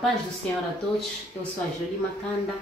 Paz do Senhor a todos, eu sou a Jolie Macanda.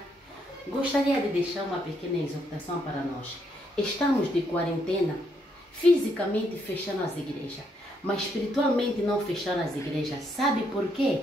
Gostaria de deixar uma pequena exortação para nós. Estamos de quarentena, fisicamente fechando as igrejas, mas espiritualmente não fechando as igrejas. Sabe por quê?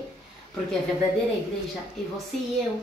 Porque a verdadeira igreja é você e eu.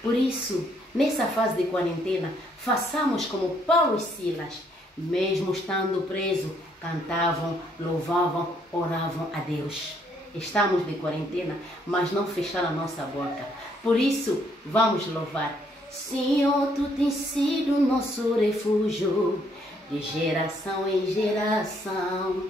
Por isso, nessa fase de quarentena, façamos como Paulo e Silas, mesmo estando preso, cantavam, louvavam, oravam a Deus. Estamos de quarentena, mas não fecharam a nossa boca. Por isso, vamos louvar. Senhor, tu tens sido nosso refúgio, de geração em geração.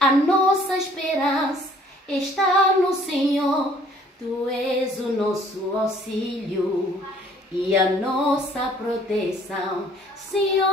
A nossa esperança está no Senhor, tu és o nosso auxílio e a nossa proteção. Senhor,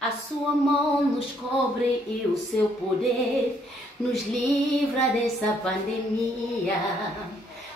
a sua mão nos cobre e o seu poder nos livra dessa pandemia.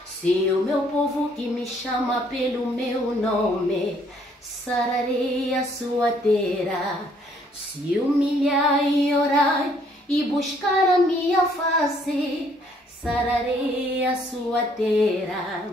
Se o meu povo que me chama pelo meu nome, sararei a sua terra. Se humilhar e orar e buscar a minha face, sararei a sua terra.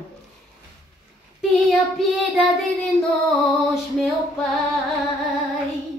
Tenha piedade de nós, meu Pai.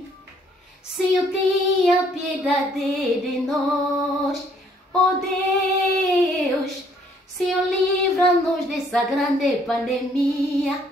Senhor, tenha piedade de nós, oh Deus. Senhor, livra-nos dessa grande pandemia.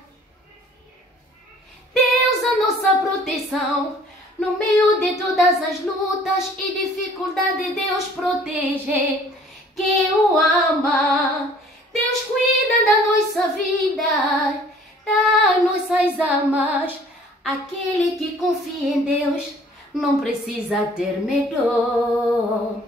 Deus, a nossa proteção. No meio de todas as lutas e dificuldades, Deus protege quem o ama. Deus cuida da nossa vida, das nossas almas. Aquele que confia em Deus não precisa ter medo.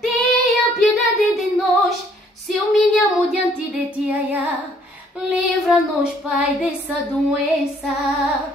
Tenha piedade de nós, se humilhamos diante de ti. Livra-nos, Pai, dessa doença.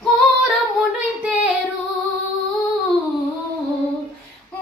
Cura o mundo inteiro.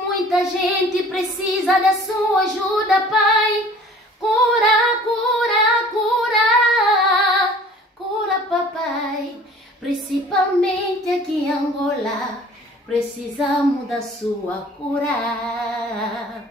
Muita gente precisa da sua ajuda, Pai. Cura, Principalmente aqui em Angola. Precisamos da sua cura.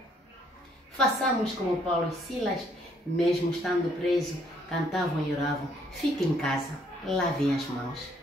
Façamos como Paulo e Silas, mesmo estando preso, cantavam e oravam. Fique em casa, lavem as mãos.